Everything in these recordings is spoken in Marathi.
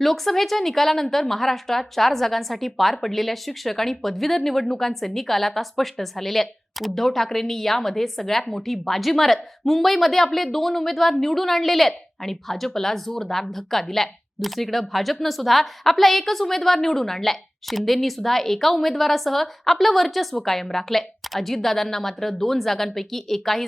लोकसभेच्या निकालानंतर महाराष्ट्रात चार जागांसाठी पार पडलेल्या शिक्षक आणि पदवीधर निवडणुकांचे निकाल आता स्पष्ट झालेले आहेत. उद्धव ठाकरेंनी यामध्ये सगळ्यात मोठी बाजी मारत मुंबईमध्ये आपले दोन उमेदवार निवडून आणलेले आहेत आणि भाजपला जोरदार धक्का दिलाय. दुसरीकडे भाजपनं सुद्धा आपला एकच उमेदवार निवडून आणलाय. शिंदेंनी सुद्धा एका उमेदवारासह आपलं वर्चस्व कायम राखलंय. अजितदादांना मात्र दोन जागांपैकी एकाही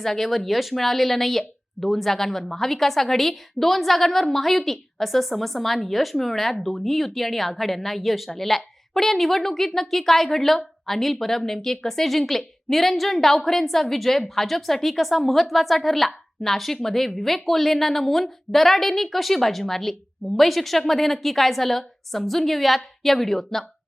जागेवर यश मिळालेलं नाहीये. दोन जागांवर महाविकास आघाडी दोन जागांवर महायुती असं समसमान यश मिळवण्यात दोन्ही युती आणि आघाड्यांना यश आलेलं आहे. पण या निवडणुकीत नक्की काय घडलं? अनिल परब नेमके कसे जिंकले? निरंजन डावखरेंचा विजय भाजपसाठी कसा महत्त्वाचा ठरला? नाशिकमध्ये विवेक कोल्हेंना नमून दराडेंनी कशी बाजी मारली? मुंबई शिक्षकमध्ये नक्की काय झालं? समजून घेऊयात या व्हिडिओतनं.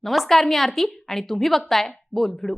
नमस्कार मी आरती आणि तुम्ही बघताय बोल भिडू.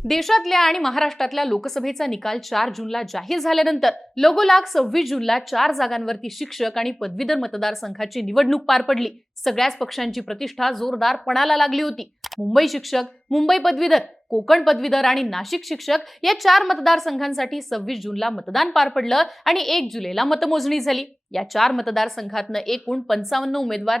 देशातल्या आणि महाराष्ट्रातल्या लोकसभेचा निकाल चार जूनला जाहीर झाल्यानंतर लगोलाग सव्वीस जूनला चार जागांवरती शिक्षक आणि पदवीधर मतदारसंघाची निवडणूक पार पडली. सगळ्याच पक्षांची प्रतिष्ठा जोरदार पणाला लागली होती. मुंबई शिक्षक मुंबई पदवीधर कोकण पदवीधर आणि नाशिक शिक्षक या चार मतदारसंघांसाठी सव्वीस जूनला मतदान पार पडलं आणि एक जुलैला मतमोजणी झाली. या चार मतदारसंघातनं एकूण पंचावन्न उमेदवार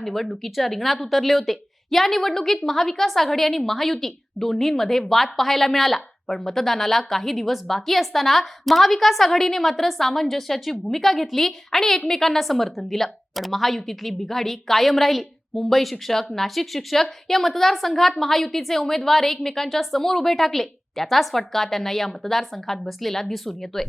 निवडणुकीच्या रिंगणात उतरले होते. या निवडणुकीत महाविकास आघाडी आणि महायुती दोन्हींमध्ये वाद पाहायला मिळाला. पण मतदानाला काही दिवस बाकी असताना महाविकास आघाडीने मात्र सामंजस्याची भूमिका घेतली आणि एकमेकांना समर्थन दिलं. पण महायुतीतली बिघाडी कायम राहिली. मुंबई शिक्षक नाशिक शिक्षक या मतदारसंघात महायुतीचे उमेदवार एकमेकांच्या समोर उभे ठाकले. त्याचाच फटका त्यांना या मतदारसंघात बसलेला दिसून येतोय.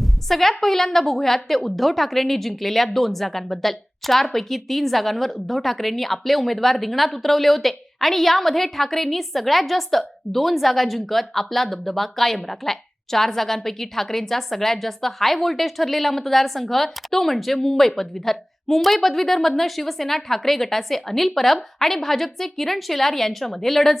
सगळ्यात पहिल्यांदा बघूयात ते उद्धव ठाकरेंनी जिंकलेल्या दोन जागांबद्दल. चार पैकी तीन जागांवर उद्धव ठाकरेंनी आपले उमेदवार रिंगणात उतरवले होते. आणि यामध्ये ठाकरेंनी सगळ्यात जास्त दोन जागा जिंकत आपला दबदबा कायम राखलाय. चार जागांपैकी ठाकरेंचा सगळ्यात जास्त हाय व्होल्टेज ठरलेला मतदारसंघ तो म्हणजे मुंबई पदवीधर. मुंबई पदवीधर मधनं शिवसेना ठाकरे गटाचे अनिल परब आणि भाजपचे किरण शेलार यांच्यामध्ये लढत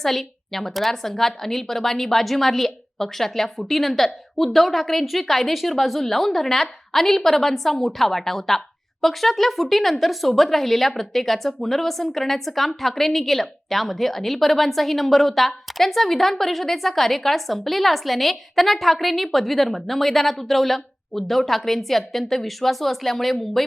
झाली. या मतदारसंघात अनिल परबांनी बाजी मारली पक्षातल्या फुटीनंतर उद्धव ठाकरेंची कायदेशीर बाजू लावून धरण्यात अनिल परबांचा मोठा वाटा होता. पक्षातल्या फुटीनंतर सोबत राहिलेल्या प्रत्येकाचं पुनर्वसन करण्याचं काम ठाकरेंनी केलं. त्यामध्ये अनिल परबांचाही नंबर होता. त्यांचा विधान परिषदेचा कार्यकाळ संपलेला असल्याने त्यांना ठाकरेंनी पदवीधरमधनं मैदानात उतरवलं. उद्धव ठाकरेंचे अत्यंत विश्वासू असल्यामुळे मुंबई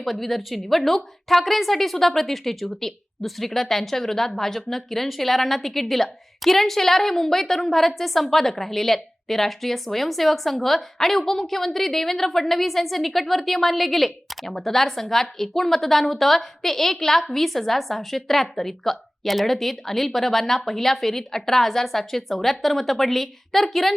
पदवीधरची निवडणूक ठाकरेंसाठी सुद्धा प्रतिष्ठेची होती. दुसरीकडे त्यांच्या विरोधात भाजपनं किरण शेलारांना तिकीट दिलं. किरण शेलार हे मुंबई तरुण भारतचे संपादक राहिलेले आहेत. ते राष्ट्रीय स्वयंसेवक संघ आणि उपमुख्यमंत्री देवेंद्र फडणवीस यांचे निकटवर्तीय मानले गेले. या मतदारसंघात एकूण मतदान होतं ते एक लाख वीस हजार सहाशे त्र्याहत्तर इतकं. या लढतीत अनिल परबांना पहिल्या फेरीत अठरा हजार सातशे चौऱ्याहत्तर मतं पडली तर किरण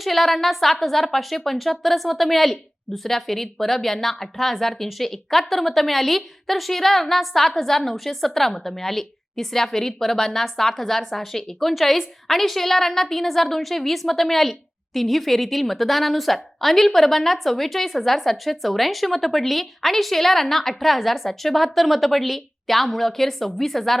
शेलारांना सात हजार पाचशे पंच्याहत्तरच मतं मिळाली. दुसऱ्या फेरीत परब यांना अठरा हजार तीनशे एकाहत्तर मतं मिळाली तर शेलारांना सात हजार नऊशे सतरा मतं मिळाली. तिसऱ्या फेरीत परबांना सात हजार सहाशे एकोणचाळीस आणि शेलारांना तीन हजार दोनशे वीस मतं मिळाली. तिन्ही फेरीतील मतदानानुसार अनिल परबांना चव्वेचाळीस हजार सातशे चौऱ्याऐंशी मतं पडली आणि शेलारांना अठरा हजार सातशे बहात्तर मतं पडली. त्यामुळे अखेर सव्वीस हजार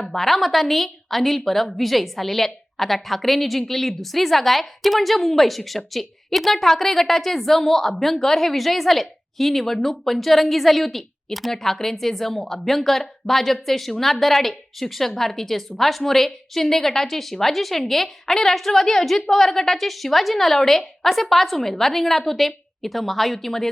बारा मतांनी अनिल परब विजयी झालेले आहेत. आता ठाकरेंनी जिंकलेली दुसरी जागा आहे ती म्हणजे मुंबई शिक्षकची. इथनं ठाकरे गटाचे जमो अभ्यंकर हे विजयी झालेत. ही निवडणूक पंचरंगी झाली होती. इथनं ठाकरेंचे जमो अभ्यंकर भाजपचे शिवनाथ दराडे शिक्षक भारतीचे सुभाष मोरे शिंदे गटाचे शिवाजी शेंडगे आणि राष्ट्रवादी अजित पवार गटाचे शिवाजी नलावडे असे पाच उमेदवार रिंगणात होते. इथं महायुतीमध्ये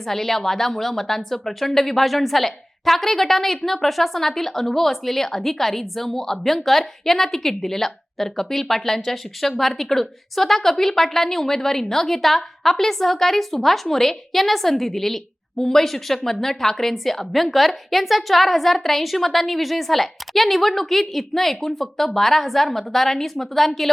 झालेल्या वादामुळे मतांचं प्रचंड विभाजन झालंय. ठाकरे गटानं इथनं प्रशासनातील अनुभव असलेले अधिकारी जमो अभ्यंकर यांना तिकीट दिलेलं. तर कपिल पाटलांच्या शिक्षक भारतीकडून स्वतः कपिल पाटलांनी उमेदवारी न घेता आपले सहकारी सुभाष मोरे यांना संधी दिलेली. मुंबई शिक्षक मधनं ठाकरेंचे अभ्यंकर यांचा चार हजार त्र्याऐंशी मतांनी विजयी झालाय. या निवडणुकीत इथनं एकूण फक्त बारा हजार मतदारांनीच मतदान केलं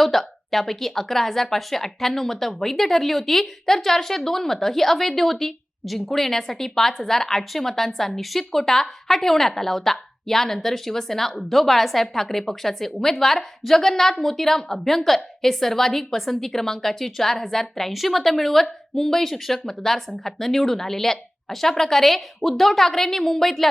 होतं. त्यापैकी अकरा हजार पाचशे अठ्ठ्याण्णव मतं वैध ठरली होती तर चारशे दोन मतं ही अवैध होती. जिंकून येण्यासाठी पाच हजार आठशे मतांचा निश्चित कोटा हा ठेवण्यात आला होता. यानंतर शिवसेना उद्धव बाळासाहेब ठाकरे पक्षाचे उमेदवार जगन्नाथ मोतीराम अभ्यंकर हे सर्वाधिक पसंती क्रमांकाची चार हजार त्र्याऐंशी मतं मिळवत मुंबई शिक्षक मतदारसंघातनं निवडून आलेले आहेत. अशा प्रकारे उद्धव ठाकरेंनी मुंबईतल्या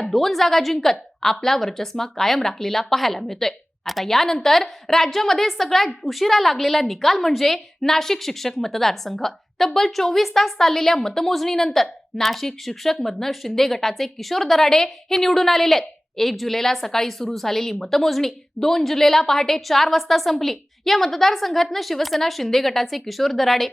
दोन जागा जिंकत आपला वर्चस्मा कायम राखलेला पाहायला मिळतोय. आता यानंतर राज्यामध्ये सगळ्यात उशिरा लागलेला निकाल म्हणजे नाशिक शिक्षक मतदारसंघ. तब्बल चोवीस तास चाललेल्या मतमोजणीनंतर नाशिक शिक्षक मधनं शिंदे गटाचे किशोर दराडे हे निवडून आलेले आहेत. एक जुलैला सकाळी सुरू झालेली मतमोजणी. दोन जुलैला पहाटे चार वाजता संपली. या मतदारसंघातनं शिवसेना शिंदे गटाचे किशोर दराडे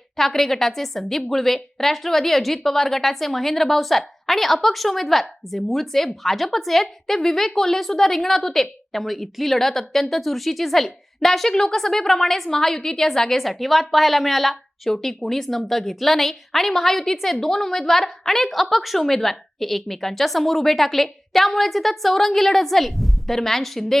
ठाकरे गटाचे संदीप गुळवे राष्ट्रवादी अजित पवार गटाचे महेंद्र भावसार आणि अपक्ष उमेदवार जे मूळचे भाजपचे आहेत ते विवेक कोल्हे सुद्धा रिंगणात होते. त्यामुळे इथली लढत अत्यंत चुरशीची झाली. नाशिक लोकसभेप्रमाणेच महायुतीत या जागेसाठी वाद पाहायला मिळाला. शेवटी कुणीच नमतं घेतलं नाही. आणि महायुतीचे दोन उमेदवार आणि एक अपक्ष उमेदवार हे एकमेकांच्या समोर उभे टाकले त्यामुळेच इथं चौरंगी लढत झाली. दरम्यान शिंदे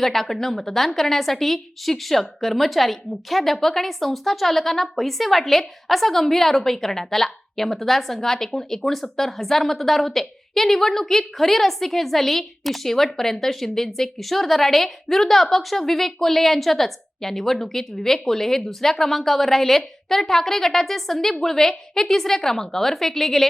गटाकडनं मतदान करण्यासाठी शिक्षक कर्मचारी मुख्याध्यापक आणि संस्था चालकांना पैसे वाटलेत असा गंभीर आरोपही करण्यात आला. या मतदारसंघात एकूण एकोणसत्तर हजार मतदार होते. या निवडणुकीत खरी रस्सीखेच झाली. ती शेवटपर्यंत शिंदेचे किशोर दराडे विरुद्ध अपक्ष विवेक कोल्हे यांच्यातच या निवडणुकीत विवेक कोल्हे हे दुसऱ्या क्रमांकावर राहिलेत. तर ठाकरे गटाचे संदीप गुळवे हे तिसऱ्या क्रमांकावर फेकले गेले.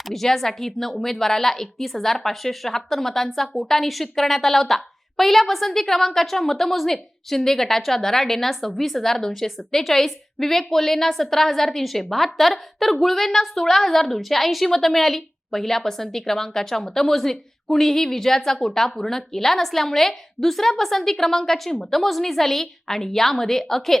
विजयासाठी इथनं उमेदवाराला एकतीस हजार पाचशे शहात्तर मतांचा कोटा निश्चित करण्यात आला होता. पहिल्या पसंती क्रमांकाच्या मतमोजणीत शिंदे गटाच्या दराडेंना सव्वीस हजार दोनशे सत्तेचाळीस विवेक कोल्हेंना सतरा हजार तीनशे बहात्तर तर गुळवेंना सोळा हजार दोनशे ऐंशी मतं मिळाली. पहिल्या पसंती क्रमांकाच्या मतमोजणीत कुणीही विजयाचा कोटा पूर्ण केला नसल्यामुळे दुसऱ्या पसंती क्रमांकाची मतमोजणी झाली आणि यामध्ये अखेर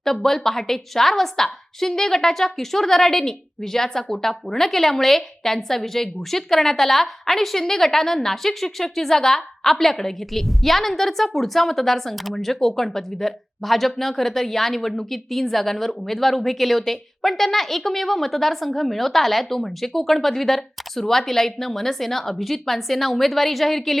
तब्बल पहाटे चार वाजता शिंदे गटाच्या किशोर दराडेंनी विजयाचा कोटा पूर्ण केल्यामुळे त्यांचा विजय घोषित करण्यात आला आणि शिंदे गटानं नाशिक शिक्षकची जागा आपल्याकडे घेतली. यानंतरचा पुढचा मतदारसंघ म्हणजे कोकण पदवीधर. भाजपनं खरं तर या निवडणुकीत तीन जागांवर उमेदवार उभे केले होते पण त्यांना एकमेव मतदारसंघ मिळवता आलाय तो म्हणजे कोकण पदवीधर. सुरुवातीला इथनं मनसेनं अभिजित पानसेंना उमेदवारी जाहीर केली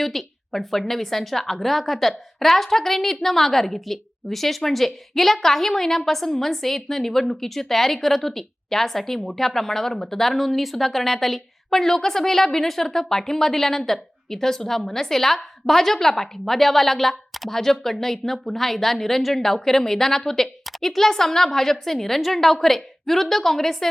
होती पण फडणवीसांच्या आग्रहाखातर राज ठाकरेंनी इथनं माघार घेतली. विशेष म्हणजे गेल्या काही महिन्यांपासून मनसे इथनं निवडणुकीची तयारी करत होती. त्यासाठी मोठ्या प्रमाणावर मतदार नोंदणी सुद्धा करण्यात आली. पण लोकसभेला बिनशर्त पाठिंबा दिल्यानंतर इथं सुद्धा मनसेला भाजपला पाठिंबा द्यावा लागला. भाजपकडनं इथनं पुन्हा एकदा निरंजन डावखरे मैदानात होते. इथला सामना भाजपचे निरंजन डावखरे विरुद्ध काँग्रेसचे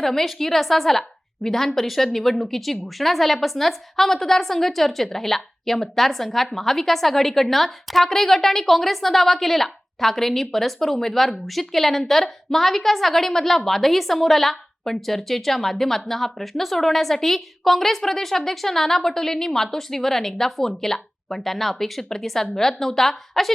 रमेश कीर असा झाला. विधान परिषद निवडणुकीची घोषणा झाल्यापासूनच हा मतदारसंघ चर्चेत राहिला. या मतदारसंघात महाविकास आघाडीकडनं ठाकरे गट आणि काँग्रेसनं दावा केलेला. ठाकरेंनी परस्पर उमेदवार घोषित केल्यानंतर महाविकास आघाडीमधला वादही समोर आला. पण चर्चेच्या माध्यमातून हा प्रश्न सोडवण्यासाठी काँग्रेस प्रदेशाध्यक्ष नाना पटोलेंनी मातोश्रीवर अनेकदा फोन केला. पण त्यांना अपेक्षित प्रतिसाद मिळत नव्हता अशी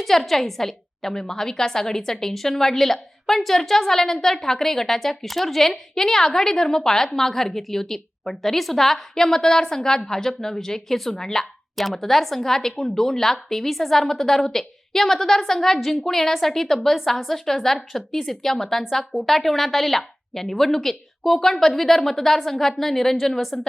चर्चाही झाली. त्यामुळे महाविकास आघाडीचं टेन्शन वाढलेलं. पण चर्चा झाल्यानंतर ठाकरे गटाच्या किशोर जैन यांनी आघाडी धर्म पाळत माघार घेतली होती. पण तरी सुद्धा या मतदारसंघात भाजपनं विजय खेचून आणला. या मतदारसंघात एकूण दोन लाख तेवीस हजार मतदार होते. या मतदारसंघात जिंकून येण्यासाठी तब्बल सहासष्ट हजार छत्तीस इतक्या मतांचा कोटा ठेवण्यात आलेला. या निवडणुकीत कोकण पदवीधर मतदारसंघातनं निरंजन वसंत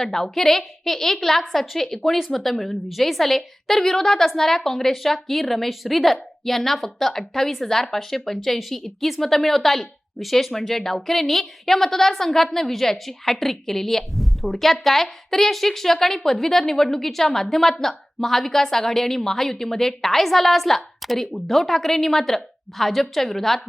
डावखेरे हे एक लाख सातशे एकोणीस मतं मिळून विजयी झाले. तर विरोधात असणाऱ्या काँग्रेसच्या कीर रमेश श्रीधर यांना फक्त अठ्ठावीस हजार पाचशे पंच्याऐंशी इतकीच मतं मिळवता आली. विशेष म्हणजे डावखेरेंनी या मतदारसंघातनं विजयाची हॅट्रिक केलेली आहे. थोडक्यात काय? तर या शिक्षक आणि पदवीधर निवडणुकीच्या माध्यमातून महाविकास आघाडी आणि महायुतीमध्ये टाय झाला असला. तरी उद्धव ठाकरेंनी मात्र भाजपच्या विरोधात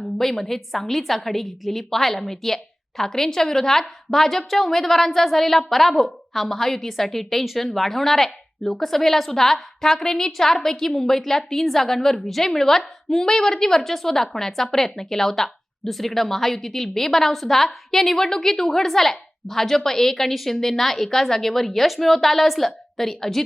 मुंबईमध्ये चांगलीच आघाडी घेतलेली पाहायला मिळतीये. ठाकरेंच्या विरोधात भाजपच्या उमेदवारांचा झालेला पराभव हा महायुतीसाठी टेन्शन वाढवणार आहे. लोकसभेला सुद्धा ठाकरेंनी चार पैकी मुंबईतल्या तीन जागांवर विजय मिळवत मुंबईवरती वर्चस्व दाखवण्याचा प्रयत्न केला होता. दुसरीकडे महायुतीतील बेबनाव सुद्धा या निवडणुकीत उघड झालाय. भाजप एक आणि शिंदेना एका जागेवर यश मिळवता आलं असलं तरी अजित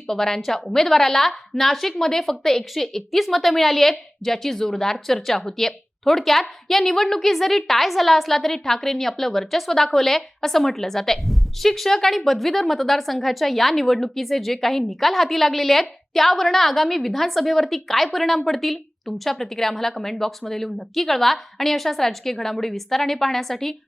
पवारांच्या उमेदवाराला नाशिकमध्ये फक्त एकशे एकतीस मतं मिळाली आहेत ज्याची जोरदार चर्चा होतीये. थोडक्यात या निवडणुकीत जरी टाय झाला असला तरी ठाकरेंनी आपलं वर्चस्व दाखवलंय असं म्हटलं जात शिक्षक आणि पदवीधर मतदारसंघाच्या या निवडणुकीचे जे काही निकाल हाती लागलेले आहेत त्यावरनं आगामी विधानसभेवरती काय परिणाम पडतील? तुमच्या प्रतिक्रिया आम्हाला कमेंट बॉक्समध्ये लिहून नक्की कळवा. आणि अशाच राजकीय घडामोडी विस्ताराने पाहण्यासाठी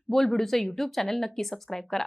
बोलभिडूचं युट्यूब चॅनल नक्की सबस्क्राईब करा.